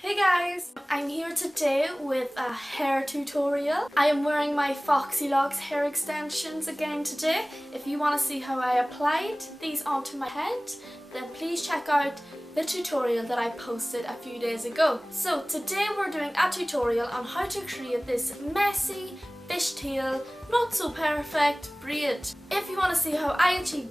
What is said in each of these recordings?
Hey guys! I'm here today with a hair tutorial. I am wearing my Foxy Locks hair extensions again today. If you want to see how I applied these onto my head, then please check out the tutorial that I posted a few days ago. So today we're doing a tutorial on how to create this messy fishtail, not so perfect braid. If you want to see how I achieved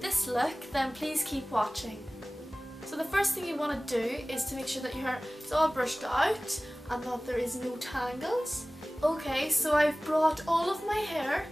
this look, then please keep watching. So the first thing you want to do is to make sure that your hair is all brushed out and that there is no tangles. Okay, so I've brought all of my hair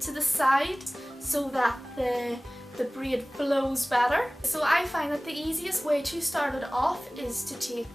to the side so that the, the braid flows better. So I find that the easiest way to start it off is to take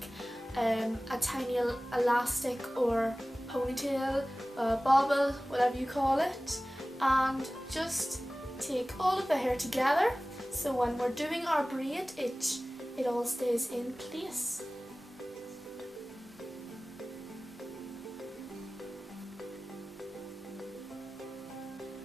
um, a tiny elastic or ponytail, uh, bobble, whatever you call it, and just take all of the hair together so when we're doing our braid it it all stays in place.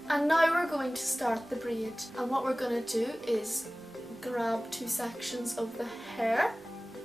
And now we're going to start the braid and what we're going to do is grab two sections of the hair.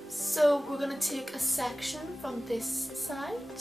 So we're going to take a section from this side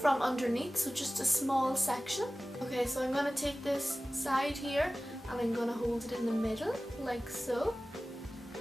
from underneath so just a small section. Okay so I'm to take this side here and I'm to hold it in the middle like so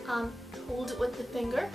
and hold it with the finger.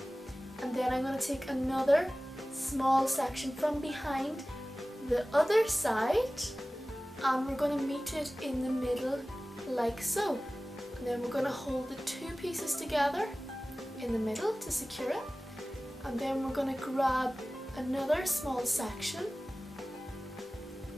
And then I'm to take another small section from behind the other side and we're to meet it in the middle like so. And then we're to hold the two pieces together in the middle to secure it. And then we're to grab another small section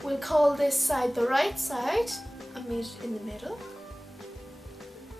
we'll call this side the right side and meet it in the middle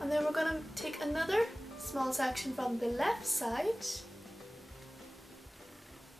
and then we're going to take another small section from the left side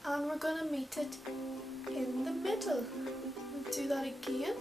and we're going to meet it in the middle. do that again.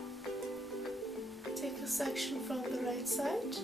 Take a section from the right side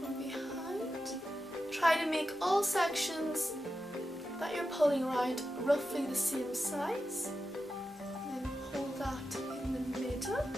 from behind. Try to make all sections that you're pulling around roughly the same size. And then hold that in the middle.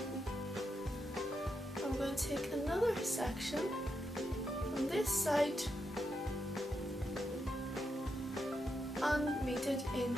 I'm going to take another section from this side and meet it in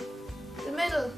the middle.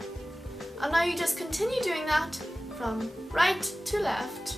And now you just continue doing that from right to left,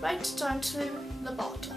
right down to the bottom.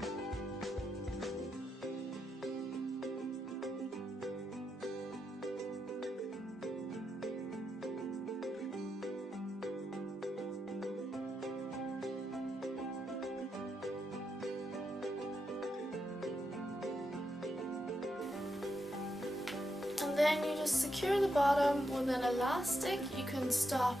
Then you just secure the bottom with an elastic. You can stop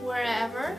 wherever.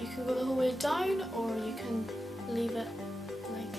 You can go the whole way down or you can leave it like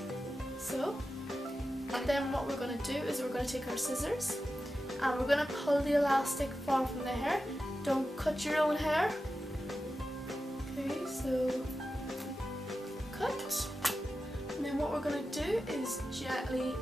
so. And then what we're going to do is we're going to take our scissors and we're going to pull the elastic far from the hair. Don't cut your own hair. Okay, so cut. And then what we're going to do is gently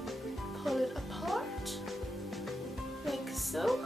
so.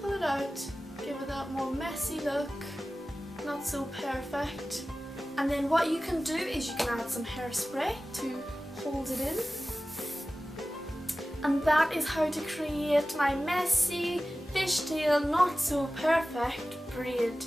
Pull it out, give it that more messy look, not so perfect. And then what you can do is you can add some hairspray to hold it in. And that is how to create my messy fishtail not so perfect braid.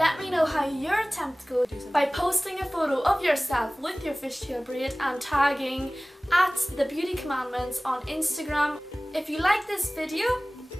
Let me know how your attempt goes by posting a photo of yourself with your fishtail braid and tagging at the Beauty Commandments on Instagram. If you like this video,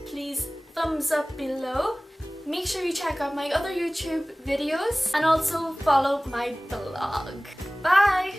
please thumbs up below. Make sure you check out my other YouTube videos and also follow my blog. Bye!